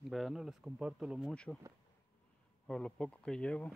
Vean, les comparto lo mucho o lo poco que llevo.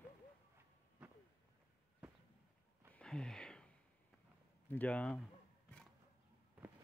Ya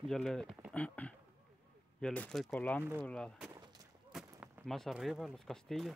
ya le ya le estoy colando la más arriba los castillos.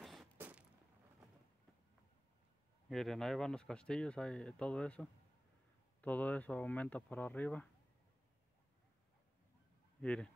Miren, ahí van los castillos, ahí todo eso. Todo eso aumenta por arriba. Miren.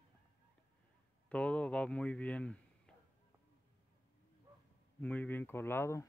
Todo va muy bien muy bien colado.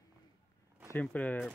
Siempre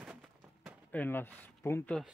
en las puntas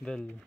del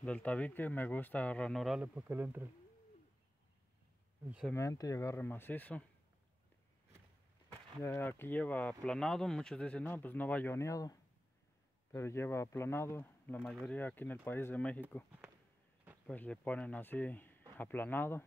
del tabique me gusta ranurarle para que le entre el cemento y agarre macizo. Aquí lleva aplanado muchos dicen no pues no va yoneado pero lleva aplanado. La mayoría aquí en el país de México pues le ponen así aplanado.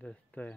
Este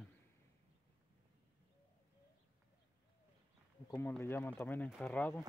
como le llaman también encerrado.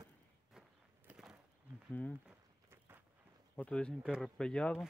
Otros dicen que repellado.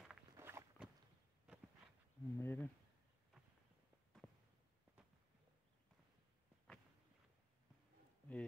Miren. Y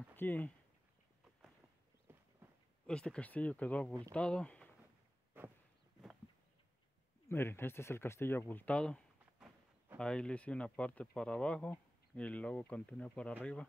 aquí este castillo quedó abultado. Miren, este es el castillo abultado. Ahí le hice una parte para abajo y luego continué para arriba.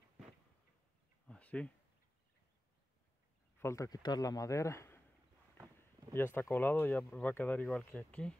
Así. Falta quitar la madera. Ya está colado, ya va a quedar igual que aquí.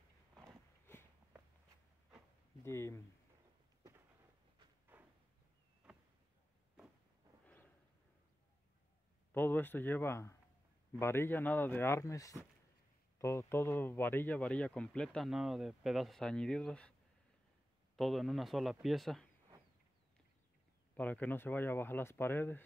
Y todo esto lleva varilla, nada de armes, todo, todo varilla, varilla completa, nada de pedazos añadidos, todo en una sola pieza, para que no se vaya a bajar las paredes,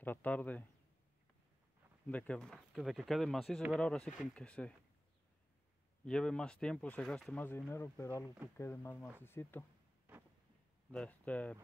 tratar de, de, que, de que quede macizo, ver ahora sí que en que se lleve más tiempo, se gaste más dinero, pero algo que quede más macicito. De este,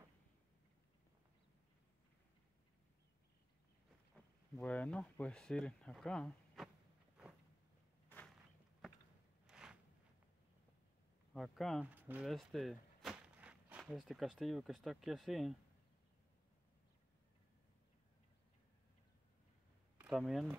Bueno, pues ir acá. Acá, este, este castillo que está aquí así. También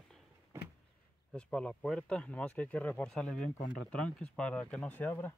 es para la puerta, nomás que hay que reforzarle bien con retranques para que no se abra.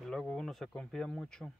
Y luego uno se confía mucho,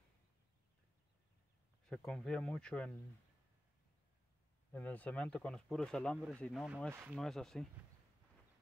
se confía mucho en, en el cemento con los puros alambres y no, no es, no es así.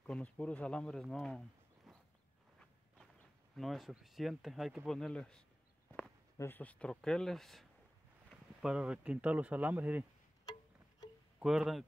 Con los puros alambres no, no es suficiente. Hay que ponerles estos troqueles para requintar los alambres.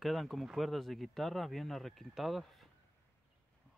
quedan como cuerdas de guitarra bien arrequintadas.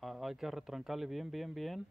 Ah, hay que retrancarle bien, bien, bien.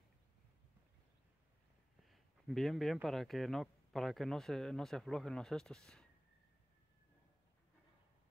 Bien, bien para que no, para que no se, no se aflojen los estos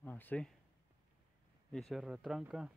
así. Y se retranca.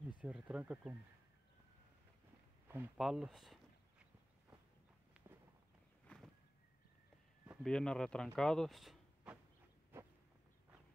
Y se retranca con con palos. Bien arretrancados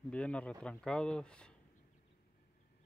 bien arretrancados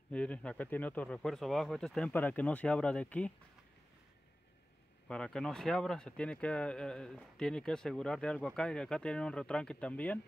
miren acá tiene otro refuerzo abajo. Este está para que no se abra de aquí para que no se abra se tiene que eh, tiene que asegurar de algo acá y acá tiene un retranque también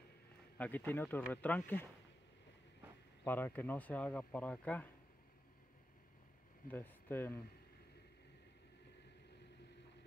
aquí tiene otro retranque para que no se haga para acá. Este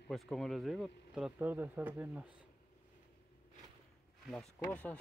pues como les digo tratar de hacer bien las las cosas.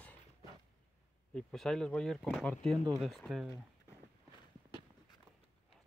Y pues ahí les voy a ir compartiendo de este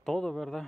todo verdad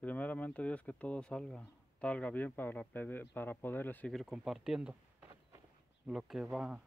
primeramente Dios que todo salga, salga bien para, para poderles seguir compartiendo lo que va,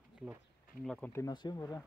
en la continuación, ¿verdad?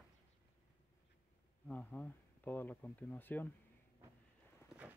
Ajá, toda la continuación.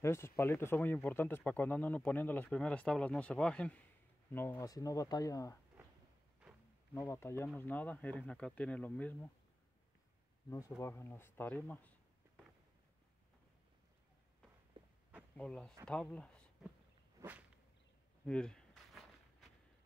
Estos palitos son muy importantes para cuando ando uno poniendo las primeras tablas no se bajen. No, así no batalla, no batallamos nada. Miren, acá tiene lo mismo. No se bajan las tarimas. O las tablas.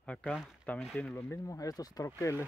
Acá también tiene lo mismo. Estos troqueles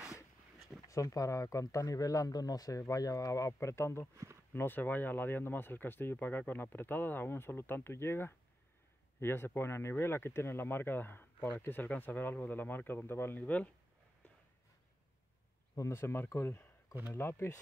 son para cuando está nivelando no se vaya apretando, no se vaya ladeando más el castillo para acá con apretada, a un solo tanto llega y ya se pone a nivel. Aquí tiene la marca, por aquí se alcanza a ver algo de la marca donde va el nivel, donde se marcó el, con el lápiz.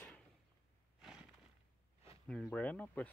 Bueno, pues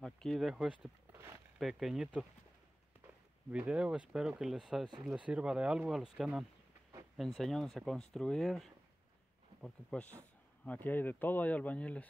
aquí dejo este pequeñito video. Espero que les, les sirva de algo a los que andan enseñándose a construir. Porque pues aquí hay de todo, hay albañiles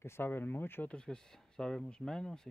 que saben mucho, otros que sabemos menos y,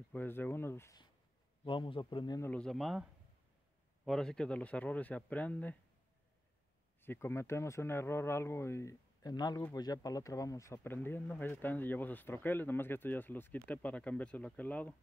y pues de unos vamos aprendiendo los demás. Ahora sí que de los errores se aprende. Si cometemos un error algo y en algo, pues ya para la otra vamos aprendiendo. Ese también llevo sus troqueles, nomás que esto ya se los quité para cambiárselo a aquel lado.